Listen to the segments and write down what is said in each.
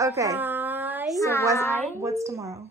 Okay. Hi. So Hi. what's, what's tomorrow?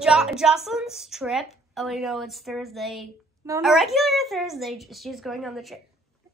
Jo- Jocelyn's trip. Oh, wait, no, it's Thursday. No, no. A no. regular Thursday. She's going on the trip.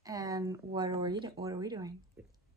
And what are we? do- What are we doing?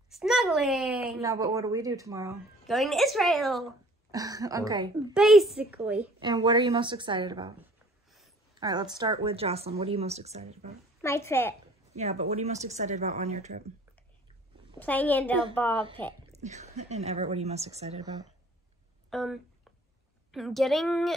Snuggling. No, but what do we do tomorrow? Going to Israel. okay. Basically, And what are you most excited about? All right, let's start with Jocelyn. What are you most excited about? my trip. Yeah, but what are you most excited about on your trip? Playing in the ball pit. And Everett, what are you most excited about? Um, getting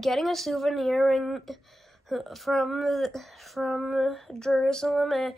getting a souvenir ring uh, from from Jerusalem and,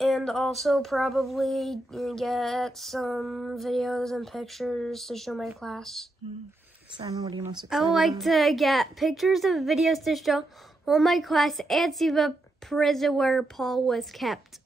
and also probably get some videos and pictures to show my class. Mm. Simon, what are you most I would like about? to get pictures and videos to show all my class and see the prison where Paul was kept.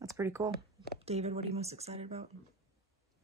That's pretty cool. David, what are you most excited about?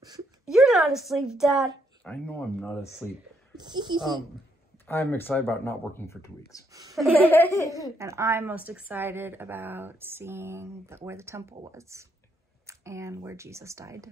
You're not asleep, Dad. I know I'm not asleep. Um, I'm excited about not working for two weeks. And I'm most excited about seeing the, where the temple was and where Jesus died.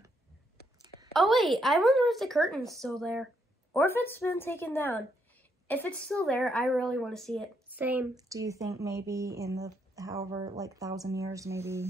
Oh wait, I wonder if the curtain's still there, or if it's been taken down. If it's still there, I really want to see it. Same. Do you think maybe in the however like thousand years, maybe?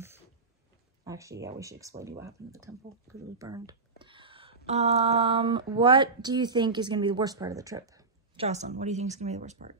Actually, yeah, we should explain to you what happened to the temple because it was burned. Um, what do you think is gonna be the worst part of the trip, Jocelyn? What do you think is gonna be the worst part?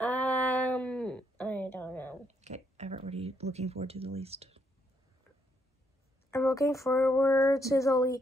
Um, I don't know. Okay, Everett, what are you looking forward to the least? I'm looking forward to the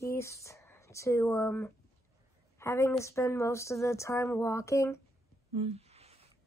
least to um having to spend most of the time walking.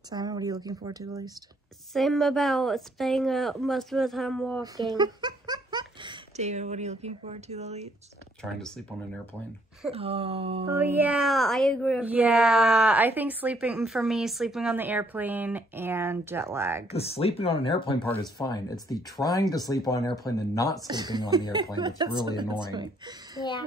Simon, what are you looking forward to the least? Same about spending uh, most of the time walking. David, what are you looking forward to the least? Trying to sleep on an airplane. Oh. oh yeah, I agree with Yeah, I think sleeping for me, sleeping on the airplane and jet lag. The sleeping on an airplane part is fine. It's the trying to sleep on an airplane and not sleeping on the airplane that's really annoying. Yeah.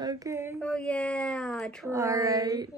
Okay. Oh yeah, true. All right.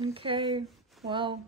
Okay. Well,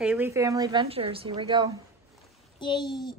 Haley Family Adventures. Here we go. Yay.